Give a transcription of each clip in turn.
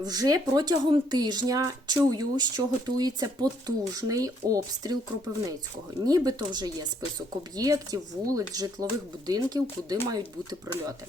Вже протягом тижня чую, що готується потужний обстріл Кропивницького. Нібито вже є список об'єктів, вулиць, житлових будинків, куди мають бути прильоти.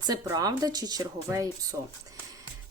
Це правда чи чергове ІПСО?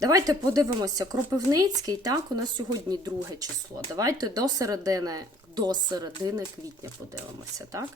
Давайте подивимося. Кропивницький, так, у нас сьогодні друге число. Давайте до середини, до середини квітня подивимося, так?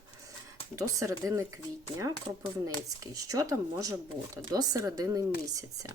До середини квітня Кропивницький. Що там може бути? До середини місяця.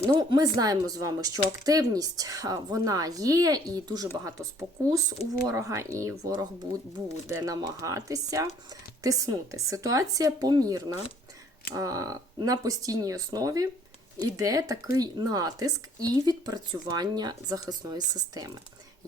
Ну, ми знаємо з вами, що активність вона є, і дуже багато спокус у ворога, і ворог буде намагатися тиснути. Ситуація помірна. На постійній основі йде такий натиск і відпрацювання захисної системи.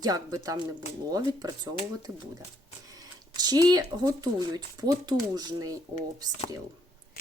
Як би там не було, відпрацьовувати буде. Чи готують потужний обстріл?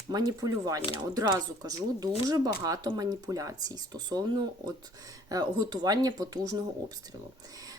Маніпулювання. Одразу кажу, дуже багато маніпуляцій стосовно от, е, готування потужного обстрілу.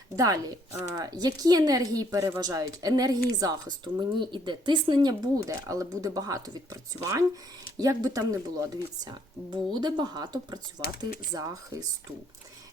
Далі, е, які енергії переважають? Енергії захисту. Мені іде. Тиснення буде, але буде багато відпрацювань. Як би там не було, дивіться, буде багато працювати захисту.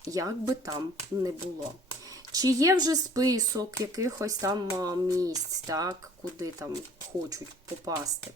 Як би там не було. Чи є вже список якихось там місць, так, куди там хочуть попасти?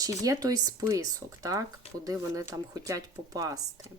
Чи є той список, так, куди вони там хочуть попасти?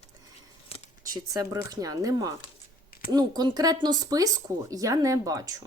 Чи це брехня? Нема. Ну, конкретно списку я не бачу.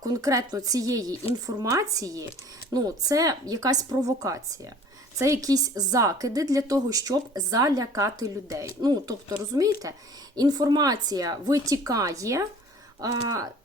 Конкретно цієї інформації, ну, це якась провокація. Це якісь закиди для того, щоб залякати людей. Ну, тобто, розумієте, інформація витікає а,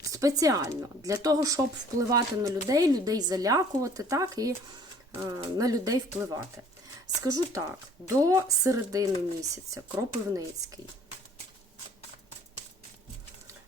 спеціально для того, щоб впливати на людей, людей залякувати, так, і на людей впливати. Скажу так, до середини місяця Кропивницький.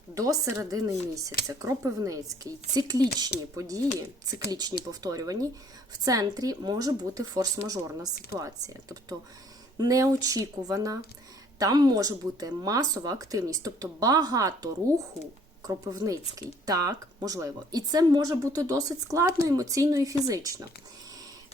До середини місяця Кропивницький, циклічні події, циклічні повторювані, в центрі може бути форс-мажорна ситуація, тобто неочікувана. Там може бути масова активність, тобто багато руху Кропивницький, так, можливо. І це може бути досить складно емоційно і фізично.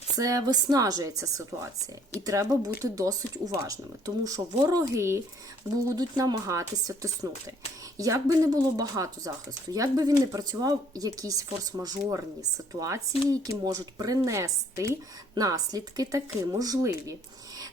Це виснажує ця ситуація, і треба бути досить уважними, тому що вороги будуть намагатися тиснути. Як би не було багато захисту, як би він не працював, якісь форс-мажорні ситуації, які можуть принести наслідки таки можливі.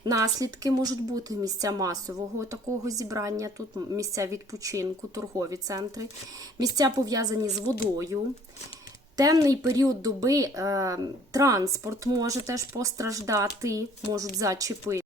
Наслідки можуть бути місця масового такого зібрання, тут місця відпочинку, торгові центри, місця пов'язані з водою. Темний період доби е, транспорт може теж постраждати, можуть зачепити.